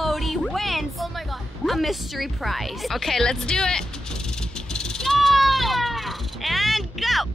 floaty wins Oh my god. a mystery prize. Okay, let's do it. Go! And go.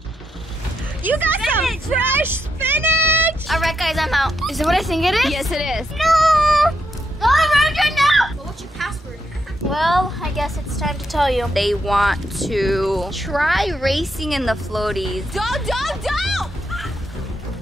You got some fresh spinach. All right, guys, I'm out. Is it what I think it is? Yes, it is. No. No, America, no. Well, what's your password? Well, I guess it's time to tell you. They want to try racing in the floaties. Don't, don't, don't!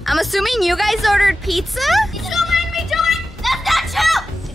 I'm assuming you guys ordered pizza?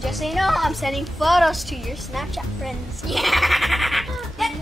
Just so you know, I'm sending photos to your Snapchat friends. Yeah. And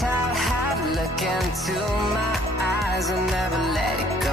tell her to look into my eyes and never let it go.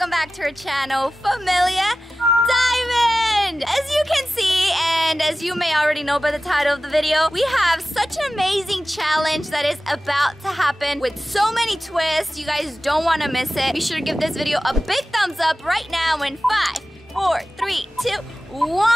Welcome back to our channel, Familia Diamond! As you can see, and as you may already know by the title of the video, we have such an amazing challenge that is about to happen with so many twists. You guys don't want to miss it. Be sure to give this video a big thumbs up right now in five, four, three, two, one.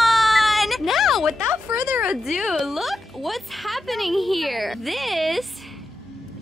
Now, without further ado, look what's happening here. This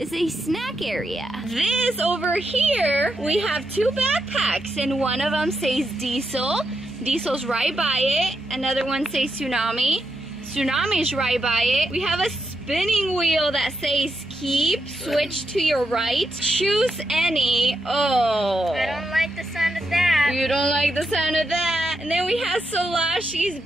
is a snack area. This over here, we have two backpacks and one of them says Diezel. Diezel's right by it. Another one says Txunamy. Txunamy's right by it. We have a spinning wheel that says keep, switch to your right. Choose any. Oh. I don't like the sound of that. You don't like the sound of that. And then we have Solashi's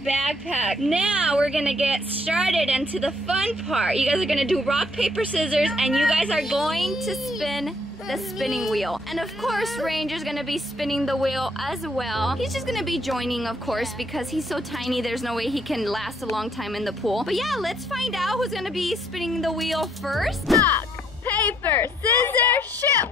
backpack. Now we're gonna get started into the fun part. You guys are gonna do rock, paper, scissors, and you guys are going to spin the spinning wheel. And of course, Ranger's gonna be spinning the wheel as well. He's just gonna be joining, of course, because he's so tiny, there's no way he can last a long time in the pool. But yeah, let's find out who's gonna be spinning the wheel first. Rock, paper, scissors, shoot!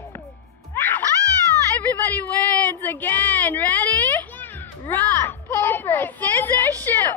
Ah! Everybody wins again. Ready? Rock, paper, scissors, shoot.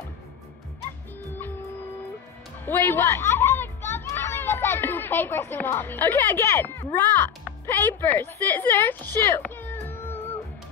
Wait, what? I had a feeling that said do paper Txunamy. Okay, again. Rock, paper, scissors, shoot.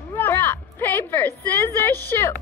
Rock, paper, scissors, shoot.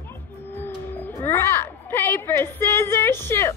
Rock, paper, scissors, shoot.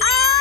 Ah!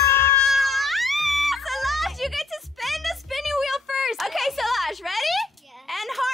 Solange, you get to spin the spinning wheel first. Okay, Solange, ready? Yeah. And hard,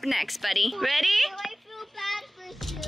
up next, buddy. Ready? I feel bad for you.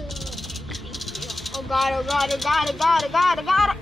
Oh god, oh god, oh god, oh god, oh god, oh god.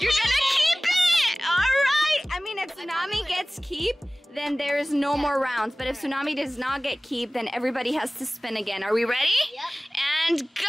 You're gonna keep it. All right. I mean, if Txunamy gets keep, then there's no more rounds. But if Txunamy does not get keep, then everybody has to spin again. Are we ready? Yep. And go.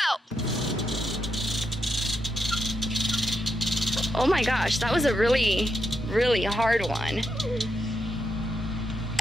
Oh my gosh, that was a really, really hard one.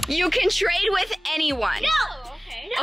You can trade with anyone. No.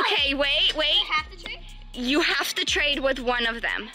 Okay. No. Okay, wait, wait. I have to trick. You have to trade with one of them.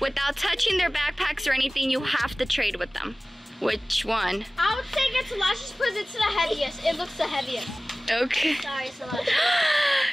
Without touching their backpacks or anything, you have to trade with them. Which one? I would say get Solange's because it's the heaviest. It looks the heaviest. Okay. Sorry, Solange.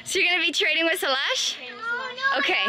so you're gonna be trading with Salash? Oh, no. Okay.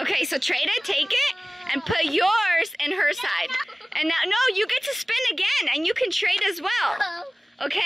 Okay, so trade it, take it, and put yours in her side. And now, no, you get to spin again, and you can trade as well. Okay?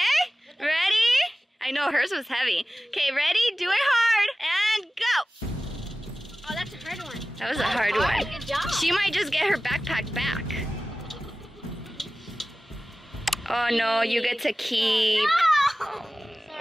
Ready? I know hers was heavy. Okay, ready? Do it hard, and go. Oh, that's a hard one. That was a oh, hard oh one. Good job. She might just get her backpack back. Oh no, you get to keep. No.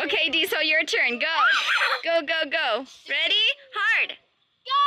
Okay, Diezel, your turn. Go. Go, go, go. Ready? Hard. Go!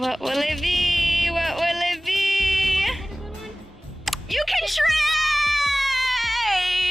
What will it be? What will it be? You can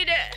trade!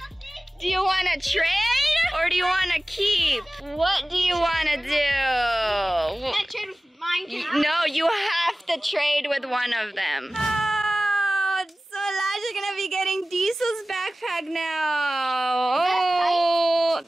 Do you want to trade or do you want to keep? What do you want to do? Can I trade with mine? Y- No, you have to trade with one of them. Oh, so Elijah's gonna be getting Diezel's backpack now. Oh,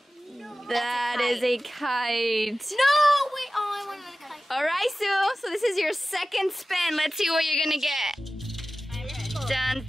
that is a kite. No, wait. Oh, I wanted a kite. All right, Sue. So this is your second spin. Let's see what you're gonna get. Dun,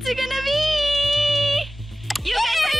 it's gonna be! You guys are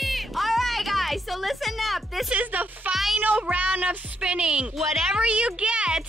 it! Alright guys, so listen up. This is the final round of spinning. Whatever you get,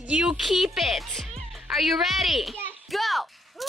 you keep it. Are you ready? Yes. Go!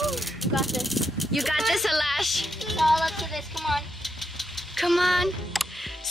Ooh, got this. You got this, Alash. It's all up to this, come on. Come on.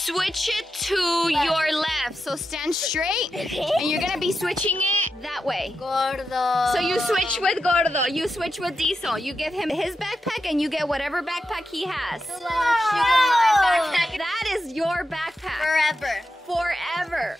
Switch it to your left. So stand straight. And you're gonna be switching it that way. Gordo. So you switch with Gordo. You switch with Diezel. You give him his backpack and you get whatever backpack he has. You get my backpack. That is your backpack. Forever. Forever.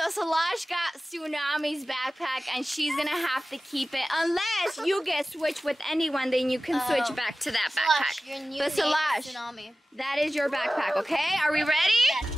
So Solange got Txunamy's backpack and she's gonna have to keep it. Unless you get switched with anyone, then you can switch Oh. back to that Slash, backpack. But Solange, Txunamy. that is your backpack, okay? Are we ready? Yes.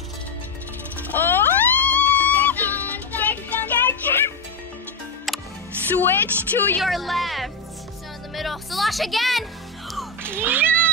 Oh! Get down, get down. Switch to your left. So in the middle. Slash again. no!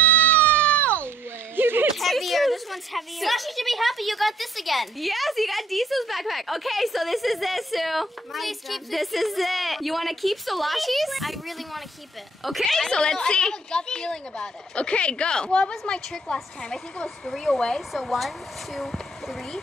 You get heavier. suits. This one's heavier. Slash, you should be happy you got this again. Yes, you got Diezel's backpack. Okay, so this is it, Sue. Please keep This This is it. You want to keep Solashi's? I really want to keep it. Okay, I so don't let's see. I have a gut feeling about it. Okay, go. What was my trick last time? I think it was three away. So one, two, three.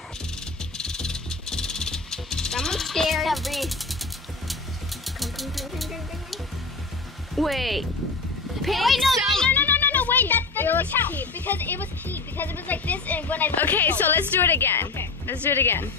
Someone's scared. Come, come, come, come, come, come, come. Wait. Pick Wait, no, no, some- no, no, no, no, no, wait, that, that doesn't count. keep. Because it was key, because it was like this, and when I... Okay, so let's do it again. Okay. Let's do it again.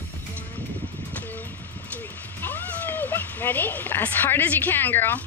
Ready? As hard as you can, girl.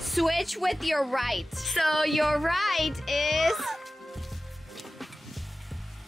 Switch with your right. So your right is.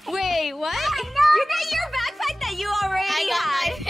Wait, what? You got your backpack that you already I had.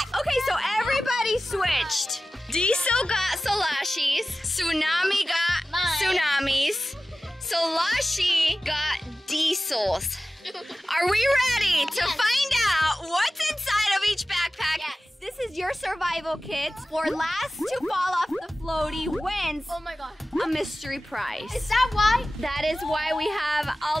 Okay, so everybody switched. Diezel got Solashi's. Txunamy got Mine. Txunamys. Solashi got Diezel's. Are we ready to find out what's inside of each backpack? Yes. This is your survival kit. For last to fall off the floaty wins Oh my god. a mystery prize. Is that why? That is why we have a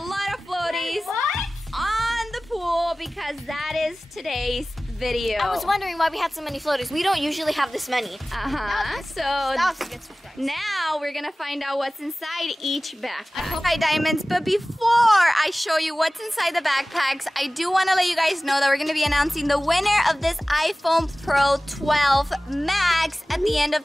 lot of floaties What? On the pool because that is today's video. I was wondering why we had so many floaters. We don't usually have this many. Uh-huh. So That was a good surprise. now we're gonna find out what's inside each backpack. Hi diamonds, but before I show you what's inside the backpacks, I do wanna let you guys know that we're gonna be announcing the winner of this iPhone Pro 12 Max at the end of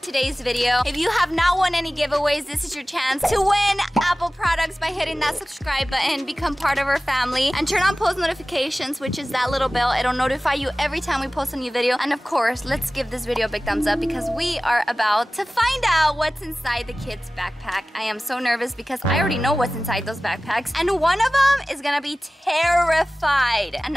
today's video. If you have not won any giveaways, this is your chance to win Apple products by hitting that subscribe button, become part of our family, and turn on post notifications, which is that little bell. It'll notify you every time we post a new video. And of course, let's give this video a big thumbs up because we are about to find out what's inside the kid's backpack. I am so nervous because I already know what's inside those backpacks. And one of them is gonna be terrified. And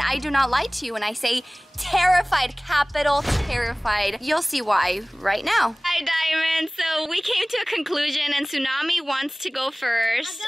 I do not lie to you when I say terrified, capital terrified. You'll see why right now. Hi Diamond, so we came to a conclusion and Txunamy wants to go first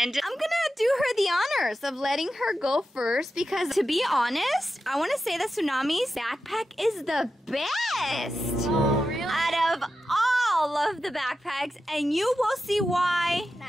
and I'm gonna do her the honors of letting her go first because to be honest, I wanna say that Txunamy's backpack is the best Oh, really? out of all of the backpacks and you will see why Nah.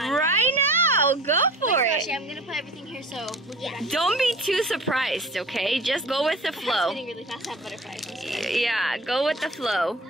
Right now. Go for Wait, it. Sashi, I'm gonna put everything here so we'll get. Don't be too surprised, okay? Just go with the flow. Really fast. I have butterflies. Yeah, go with the flow.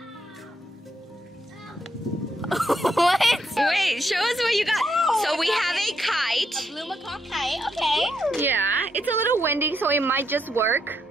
what? Wait, show us what you got. so we have a kite. Blue macaw kite. Okay. Yeah, it's a little windy, so it might just work.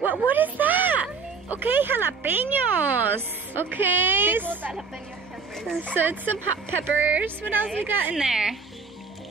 What? What is that? Okay, jalapenos. Okay, Pickled jalapeno peppers. So it's some hot peppers. What else we got in there?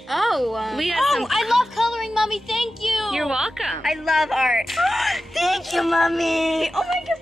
Oh. Um, We got oh, some- I love coloring, mommy. Thank you. You're welcome. I love art. Thank you, mommy. Oh my god.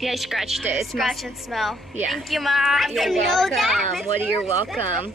Yeah, I scratched it. It smells- Scratch and smell. Yeah. Thank you, mom. I You're welcome. What are you're welcome.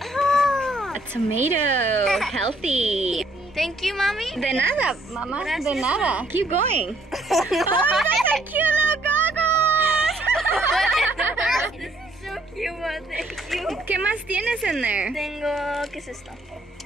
Ah. A tomato, healthy. Thank you, mommy. De nada, mama. De nada. Keep going. oh, that's a cute little goggles. ¿Qué más tienes en there? Tengo, ¿qué es esto?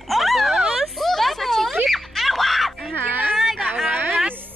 Bubbles. Actually cute. Agua! I got Agua.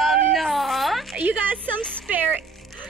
Um, no. You got some spare.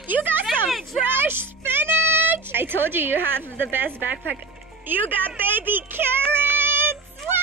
You got some fresh spinach. I told you you have the best backpack. You got baby carrots. What?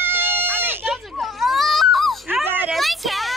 I mean, those are good. You got a.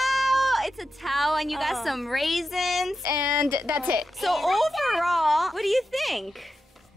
A towel, and you got Oh. some raisins, and that's it. So overall, what do you think?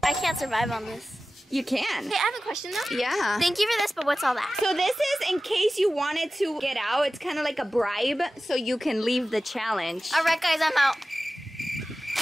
I can't survive on this. You can. Hey, I have a question though. Yeah. Thank you for this, but what's all that? So this is in case you wanted to get out. It's kind of like a bribe, so you can leave the challenge. All right, guys, I'm out.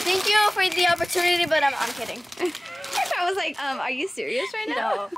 Thank you for the opportunity, but I'm, I'm kidding. I was like, um, are you serious right now? No.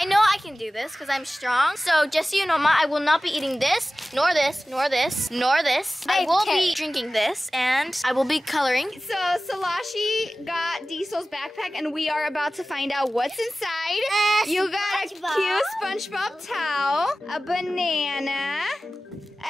I know I can do this because I'm strong. So just so you know, Ma, I will not be eating this, nor this, nor this, nor this. I will be drinking this, and I will be coloring. So Salashi got Diezel's backpack, and we are about to find out what's inside. Uh, you got a cute SpongeBob towel, a banana,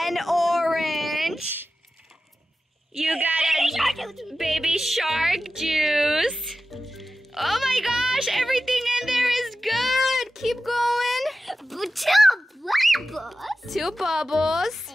an orange. You got a baby shark juice. Oh my gosh, everything in there is good. Keep going. Two bubbles. Two bubbles.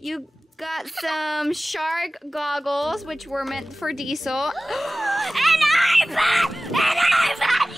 You got some shark goggles, which were meant for Diezel. An iPad! An iPad!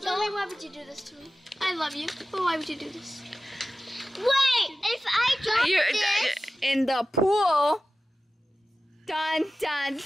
Zoe, why would you do this to me? I love you, but why would you do this? Wait, if I drop You're in the pool. Dun dun dun.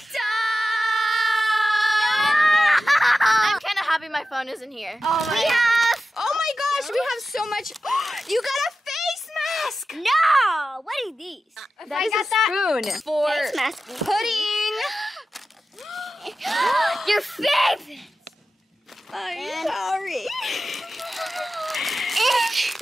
I'm kind of happy my phone isn't here. Oh my We have- Oh my gosh, we have so much. You got a face mask. No! What are these? Uh, that I is got a that spoon for face mask. pudding. Your favorite! I'm sorry.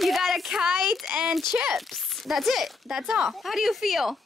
You got a kite and chips. That's it. That's all. How do you feel?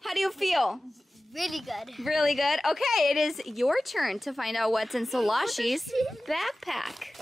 How do you feel? Really good. Really good. Okay, it is your turn to find out what's in Solashi's backpack.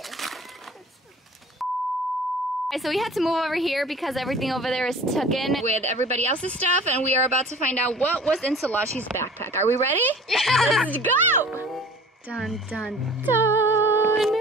Okay, so we had to move over here because everything over there is tucked in with everybody else's stuff, and we are about to find out what was in Solashi's backpack. Are we ready? Yeah. Let's go! Dun dun dun.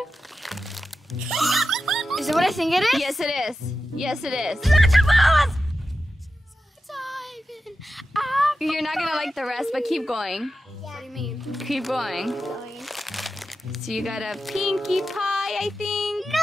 Is it what I think it is? Yes, it is. Yes, it is. You're not gonna like the rest, but keep going. What do you mean? Keep going. So you got a pinkie pie, I think. No!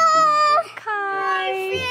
Kite.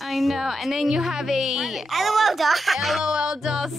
I know. And then you have a LOL dog. LOL dolls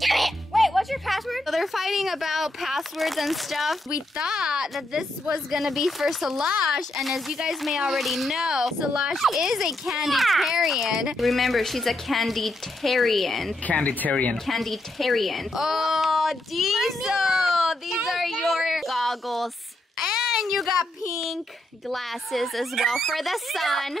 password? So they're fighting about passwords and stuff. We thought that this was gonna be for Salash, and as you guys may already know, Salash is a candytarian. Remember, she's a candytarian. Candytarian. Candytarian. Oh, Diezel! These are your goggles. And you got pink glasses as well for the sun. No!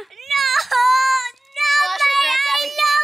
No! I love flamingo!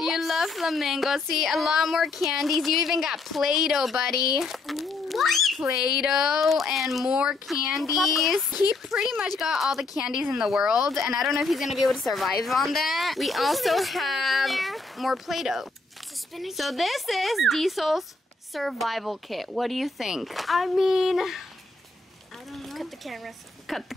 You love flamingo. See, a lot more candies. You even got Play-Doh, buddy. What? Play-Doh and more candies. He pretty much got all the candies in the world, and I don't know if he's gonna be able to survive on that. We also have more Play-Doh. It's a spinach. So this is Diezel's survival kit. What do you think? I mean, I don't know. Cut the cameras. Cut the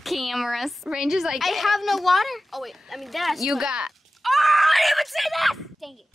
cameras. Ranger's like, I have no water. Oh wait, I mean that's. you got. Oh, I didn't even say that. Dang it.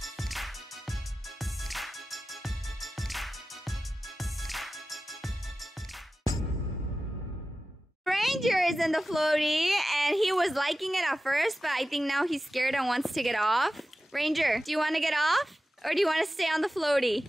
Ranger is in the floaty, and he was liking it at first, but I think now he's scared and wants to get off. Ranger, do you want to get off? Or do you want to stay on the floaty?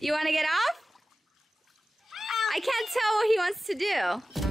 You want to get off? I can't tell what he wants to do.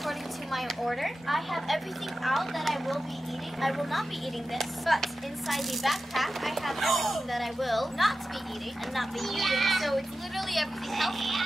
According to my order. I have everything out that I will be eating. I will not be eating this, but inside the backpack I have everything that I will not be eating and not be using. So it's literally everything healthy.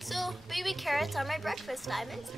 So baby carrots are my breakfast diamonds.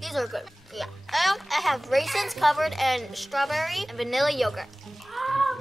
These are good. Yeah. And I have raisins covered in strawberry and vanilla yogurt. Ah,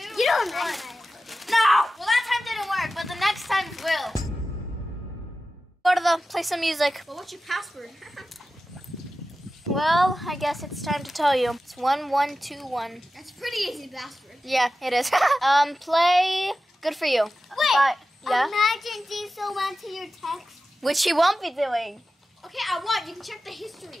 tell you. It's one one two one. That's pretty easy password. Yeah, it is. um, play. Good for you. Wait. Bye. Yeah. Imagine Diezel went to your text. Which he won't be doing. Okay, I won't. You can check the history.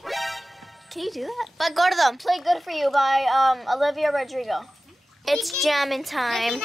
Can you do that? But go to them. Play Good For You by um, Olivia Rodrigo. It's jamming time.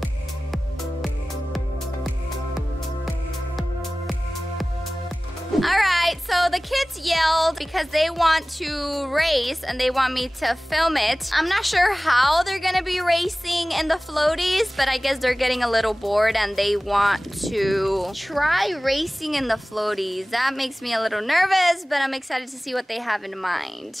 Because they want to race and they want me to film it. I'm not sure how they're gonna be racing in the floaties, but I guess they're getting a little bored and they want to try racing in the floaties. That makes me a little nervous, but I'm excited to see what they have in mind.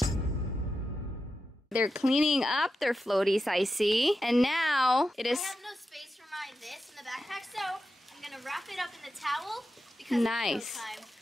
They're cleaning up their floaties, I see. And now it is I have no space for my this in the backpack, so I'm gonna wrap it up in the towel because Nice. it's time.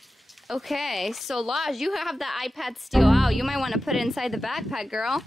Okay, so Laj, you have the iPad still out. You might want to put it inside the backpack, girl.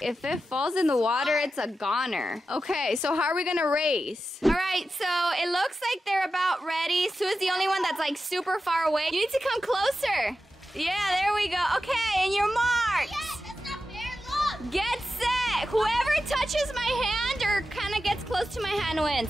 If it falls in the water, it's a goner. Okay, so how are we gonna race? All right, so it looks like they're about ready. Sue is the only one that's like super far away. You need to come closer. Yeah, there we go. Okay, and your marks. that's not fair. Look. Get set. Whoever touches my hand or kind of gets close to my hand wins.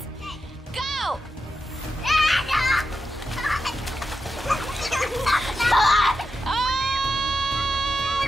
Go. Oh,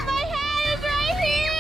my hand is right here.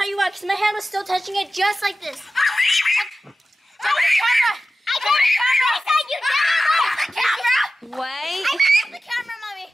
Tell you why. Because my hand was still touching it, just like this. Check. I got the camera. I said you didn't. the camera. Wait. I the camera, mommy.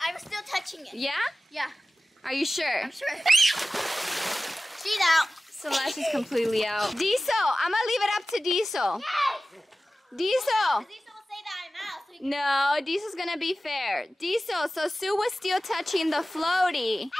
I was still touching it. Yeah? Yeah, Are you sure? I'm sure. She's out. Celeste is completely out. Diezel, I'm gonna leave it up to Diezel. Diezel. Diezel will say that I'm out. So No, Diezel's gonna be fair. Diezel, so Sue was still touching the floaty.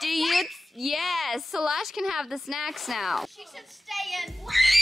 Do you? Yes, Solange can have the snacks now. She should stay in.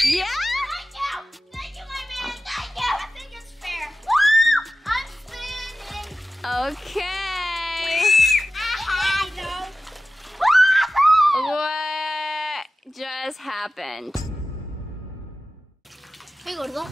Yeah? Thank you. Thank you, my man. Thank you. I think it's fair. I'm spinning. Okay. I. What just happened? Hey, Gordo.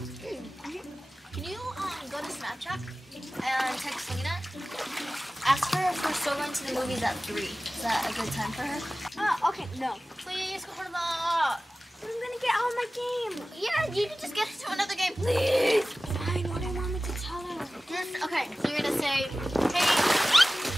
Can you um, go to Snapchat and text Lena? Ask her if we're still going to the movies at 3. Is that a good time for her? Oh, okay, no. Please, Gordo. I'm gonna get out of my game. Yeah, you can just get into another game, please. Fine, what do you want me to tell her? Just, okay, so you're gonna say, hey,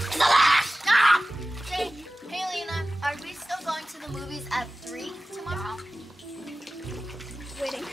it's the last! Ah! Say, hey, Lena, are we still going to the movies at 3 tomorrow? Waiting.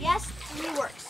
Yes, three works.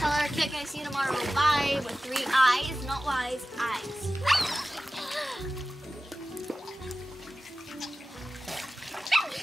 Tell her, okay, can I see you tomorrow? Bye, with three eyes, not wise, eyes.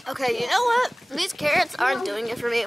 Okay, you know what? These carrots aren't doing it for me.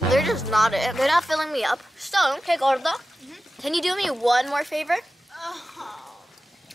They're just not it. They're not filling me up. So, okay, Gordo, mm-hmm. can you do me one more favor? Uh-huh.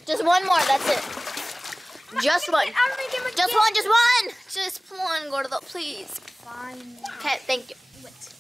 Just one more, that's it. Just one. I'm gonna get my Just one, just one. Just one, Gordo, please. Fine. Okay, thank you.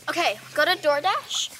Okay, go to DoorDash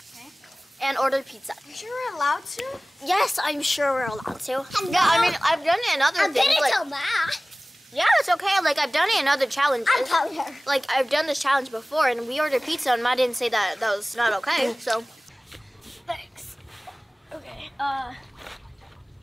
and order pizza. Are You sure we're allowed to? Yes, I'm sure we're allowed to. Yeah, I mean, I've done it in other things. Like, that. yeah, it's okay. Like, I've done it in other challenges. telling her. Like, I've done this challenge before, and we ordered pizza, and Ma didn't say that that was not okay. So, Thanks. Okay. Uh,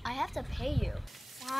I have to pay you.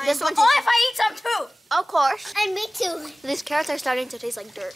this one. Oh, if I eat some too. Of course. And me too. These carrots are starting to taste like dirt.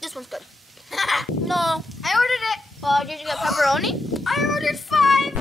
This one's good. No, I ordered it. Oh, did you get pepperoni? I ordered five.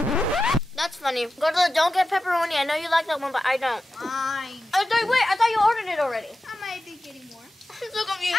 That's funny. Gordo, don't get pepperoni. I know you like that one, but I don't. Fine. I uh, thought, wait, I thought you ordered it already. I might be getting more. Look at you.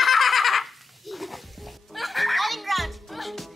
I think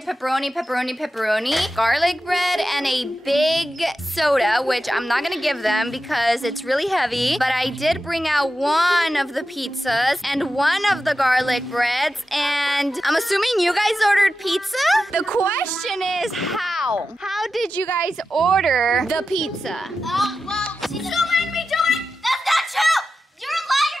pepperoni, pepperoni, pepperoni, garlic bread, and a big soda, which I'm not gonna give them because it's really heavy. But I did bring out one of the pizzas and one of the garlic breads, and I'm assuming you guys ordered pizza? The question is how? How did you guys order the pizza? Oh, well, so made me do it. That's not true. You're a liar,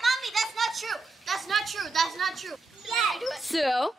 mommy. That's not true. That's not true. That's not true. Yeah. So,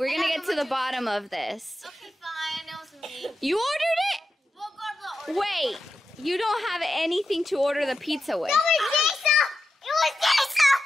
we're gonna get to the bottom of this. Okay, fine. It was me. You ordered it? Well, God, well, Wait, you don't have anything to order the pizza with. It was Diezel. It was Diezel.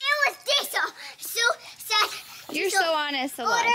It was Diezel. Sue said. You're so honest, Celeste.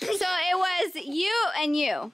So it was you and you.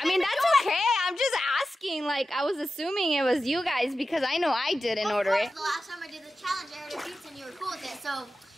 I mean, that's okay. I'm just asking. Like, I was assuming it was you guys because I know I didn't order it. The last time I did this challenge, I ordered pizza and you were cool with it. So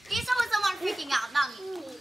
Diezel was the one freaking out, not me.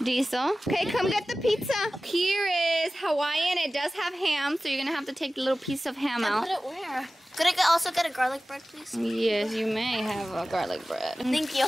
Diezel. Okay, come get the pizza. Here is Hawaiian. It does have ham, so you're gonna have to take the little piece of ham out. it where? Could I get, also get a garlic bread, please? Yes, you may have a garlic bread. Thank you.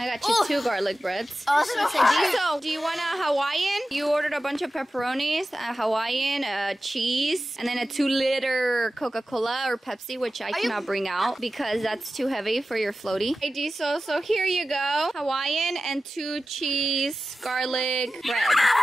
I got you Ooh. two garlic breads. Gonna So, do you want a Hawaiian? You ordered a bunch of pepperonis, a Hawaiian, a cheese, and then a two liter Coca Cola or Pepsi, which I cannot bring out because that's too heavy for your floaty. Hey, Diezel, so here you go Hawaiian and two cheese garlic bread.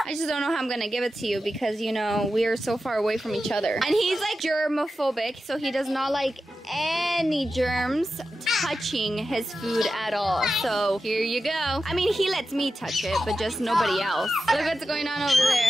I just don't know how I'm gonna give it to you because, you know, we are so far away from each other. And he's like germophobic, so he does not like any germs touching his food at all. So, here you go. I mean, he lets me touch it, but just nobody else. Look what's going on over there.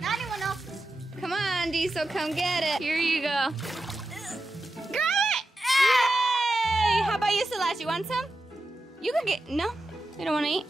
Not anyone else's. Come on, Diezel, come get it. Here you go. Grab it! Yay! How about you, Celeste? You want some? You could get, no? You don't want to eat?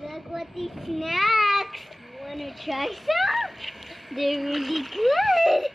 Look what these snacks. Wanna try some? They're really good.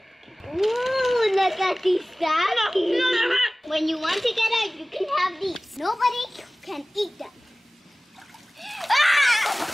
Ooh, look at these stackies. When you want to get out, you can have these. Nobody can eat them. Ah!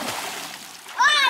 Ah!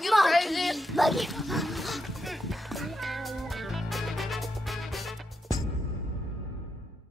You crazy? Buggy.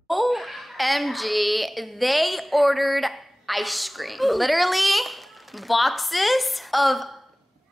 OMG, they ordered ice cream. Literally, boxes of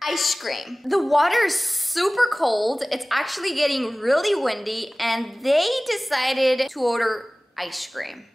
ice cream. The water is super cold. It's actually getting really windy, and they decided to order ice cream.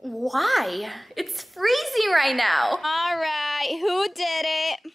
Why? It's freezing right now. All right, who did it?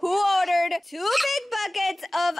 Who ordered two big buckets of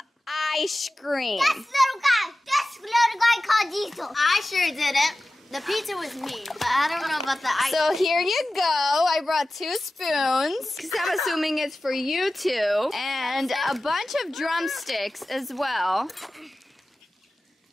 ice cream? This little guy. This little guy called Diezel. I sure didn't. The pizza was me, but I don't know about the ice. So here you go. I brought two spoons because I'm assuming it's for you two, and a bunch of drumsticks as well.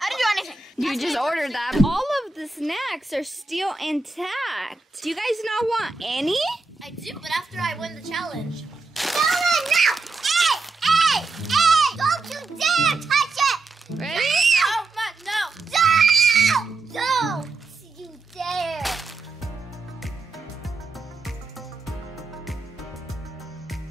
I didn't do anything. You just ordered that. All of the snacks are still intact. Do you guys not want any? I do, but after I win the challenge. No, no,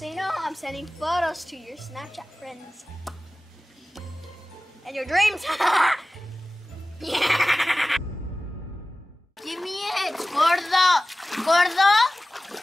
So you know, I'm sending photos to your Snapchat friends. And your dreams. yeah. Give me it, gordo. Gordo.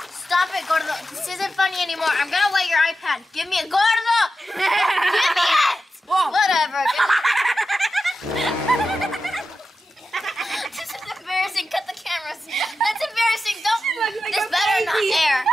Stop it, gordo. This isn't funny anymore. I'm gonna wet your iPad. Give me it, gordo. Give me it. Whoa. Whatever. this is embarrassing. Cut the cameras. That's embarrassing. Don't. This better not air.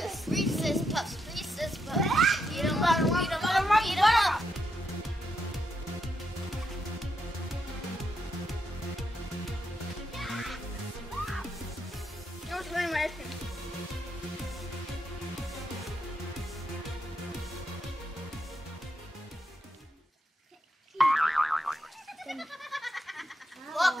Look.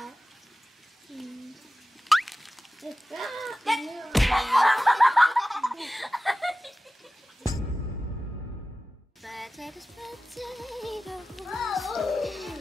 Potatoes, potatoes.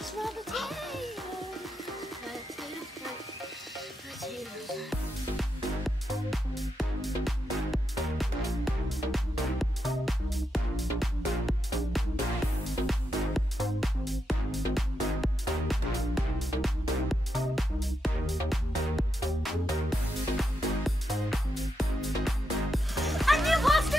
Small potatoes.